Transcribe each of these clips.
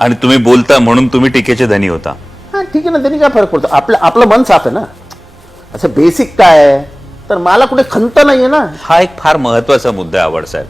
आणि तुम्ही बोलता म्हणून तुम्ही टीकेचे धनी होता. हा ठीक आहे ना त्यांनी काय फरक पडतो? आपलं आपलं मन साफ आहे ना? असं बेसिक काय आहे? तर मला कुठे खंत नाही आहे ना? हा एक फार महत्त्वाचा मुद्दा आहे आवड साहेब.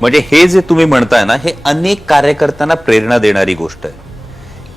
म्हणजे हे जे तुम्ही म्हणताय ना हे अनेक कार्यकर्त्यांना प्रेरणा देणारी गोष्ट आहे.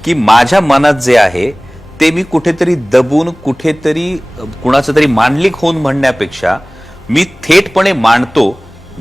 की माझ्या मनात जे आहे ते मी कुठेतरी दबून कुठेतरी कुणाचं तरी मांडलिक होऊन म्हणण्यापेक्षा मी थेटपणे मांडतो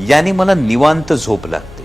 याने मला निवांत झोप लागते.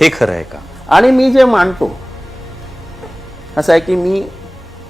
हे खरं आहे का? आणि मी जे मानतो असं आहे की मी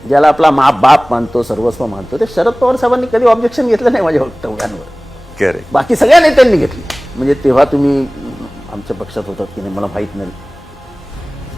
ज्याला आपला मा बाप मानतो सर्वस्व मानतो ते शरद पवार साहेबांनी कधी ऑब्जेक्शन घेतलं नाही माझ्या वक्तव्यांवर बाकी सगळ्या नेत्यांनी घेतली. म्हणजे तेव्हा तुम्ही आमच्या पक्षात होतात की नाही मला माहीत नाही.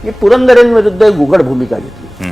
मी पुरंदरेंविरुद्ध उघड भूमिका घेतली.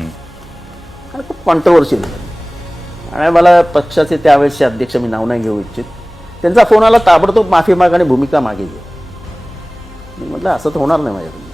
आणि खूप कॉन्ट्रोवर्शियल झाली आणि मला पक्षाचे त्यावेळेसचे अध्यक्ष मी नाव नाही घेऊ इच्छित. त्यांचा फोन आला ताबडतोब माफी माग आणि भूमिका मागे घे. मी म्हटलं असं तर होणार नाही माझ्याकडून.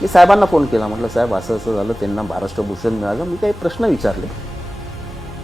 मी साहेबांना फोन केला म्हटलं साहेब असं असं झालं त्यांना महाराष्ट्र भूषण मिळालं. मी काही प्रश्न विचारले.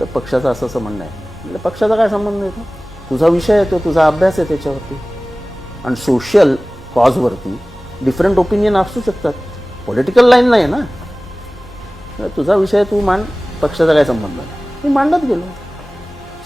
तर पक्षाचं असं असं म्हणणं आहे. म्हटलं पक्षाचा काय संबंध येतो तुझा विषय आहे तो तुझा अभ्यास आहे त्याच्यावरती. आणि सोशल कॉजवरती डिफरंट ओपिनियन असू शकतात. पॉलिटिकल लाईन नाही ना. तुझा विषय तू मांड पक्षाचा काय संबंध नाही. मी मांडत गेलो.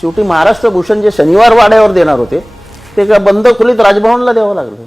शेवटी महाराष्ट्र भूषण जे शनिवार वाड्यावर देणार होते ते का बंद खोलीत राजभवनला द्यावं लागलं.